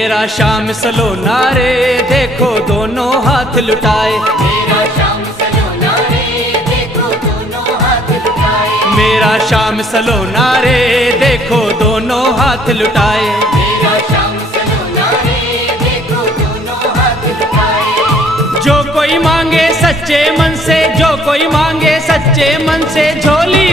मेरा शाम सलोना रे देखो दोनों हाथ लुटाए। मेरा शाम सलोना रे देखो दोनों हाथ लुटाए। मेरा शाम सलोना रे देखो दोनों हाथ लुटाए। मेरा शाम सलोना रे देखो दोनों हाथ लुटाए। जो कोई मांगे सच्चे मन से जो कोई मांगे सच्चे मन से झोली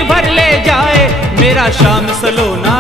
भर ले जाए। मेरा शाम सलो सलोना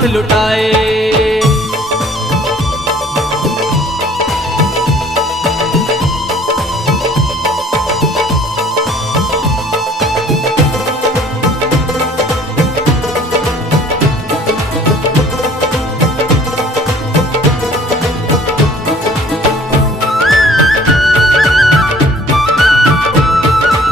हाथ लुटाए।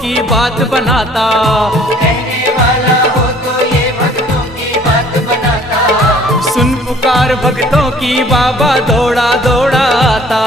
की बात बनाता। कहने वाला हो तो ये भक्तों की बात बनाता सुन पुकार भक्तों की बाबा दौड़ा दौड़ा आता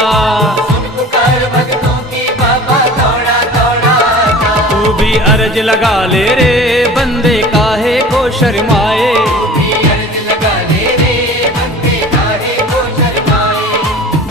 अर्ज़ लगा ले रे बंदे काहे को शर्माए।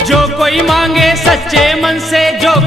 जो कोई मांगे सच्चे मन से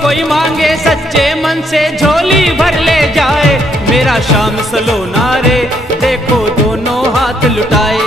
कोई मांगे सच्चे मन से झोली भर ले जाए। मेरा शाम सलोना रे देखो दोनों हाथ लुटाए।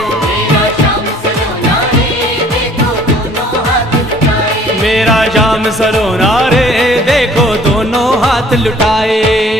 मेरा शाम सलोना रे देखो दोनों हाथ लुटाए।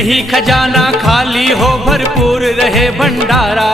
नहीं खजाना खाली हो भरपूर रहे भंडारा।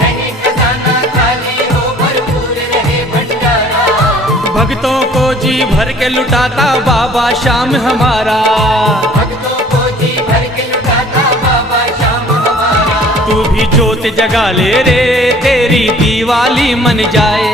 नहीं खजाना खाली हो भरपूर रहे भंडारा। भक्तों को जी भर के लुटाता बाबा शाम हमारा। भक्तों को जी भर के लुटाता बाबा शाम हमारा। तू भी जोत जगा ले रे तेरी दीवाली मन जाए।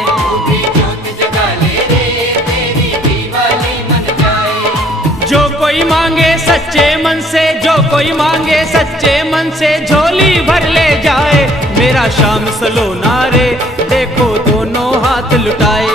सच्चे मन से जो कोई मांगे सच्चे मन से झोली भर ले जाए। मेरा शाम सलो नारे देखो दोनों हाथ लुटाए।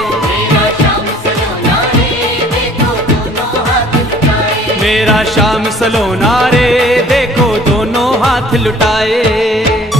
मेरा शाम सलो नारे देखो दोनों हाथ लुटाए।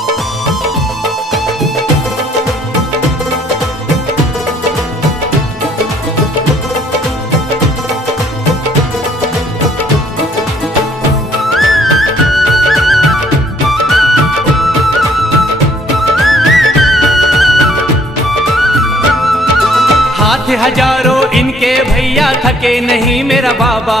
हज़ारों इनके भैया थके नहीं मेरा बाबा।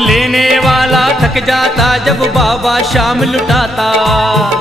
लेने वाला थक जाता जब बाबा शाम लुटाता।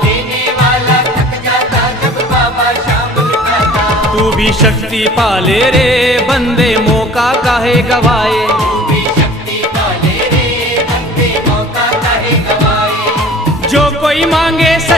देने वाला थक जाता जब बाबा शाम लुटाता तू भी शक्ति पाले रे, बंदे मौका काहे गवाए?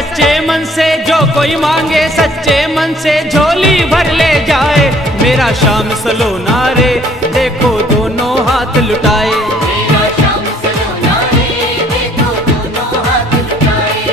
सच्चे मन से जो कोई मांगे सच्चे मन से झोली भर ले जाए। मेरा शाम सलो नारे देखो दोनों हाथ लुटाए।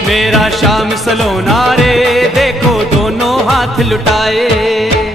मेरा शाम सलो नारे देखो दोनों हाथ लुटाए।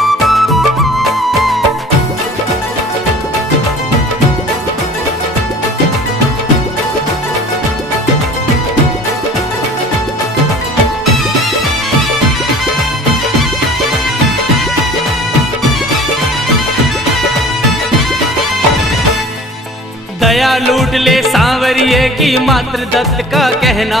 ले सांवरिये की मात्र दत्त का कहना।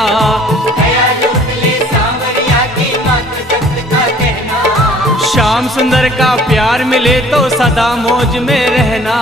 श्याम सुंदर का प्यार मिले तो सदा मौज में रहना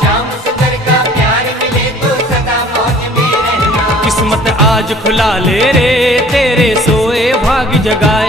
श्याम सुंदर का प्यार मिले तो सदा मौज में रहना। किस्मत आज खुला ले रे, तेरे सोए भाग जगाए।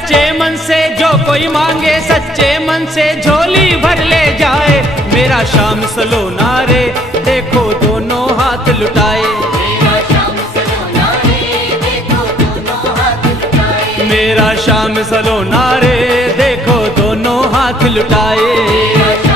सच्चे मन से जो कोई मांगे सच्चे मन से झोली भर ले जाए। मेरा शाम सलो नारे देखो दोनों हाथ लुटाए। मेरा श्याम सलोना रे देखो दोनों हाथ लुटाए। मेरा शाम सलोना रे देखो दोनों हाथ लुटाए।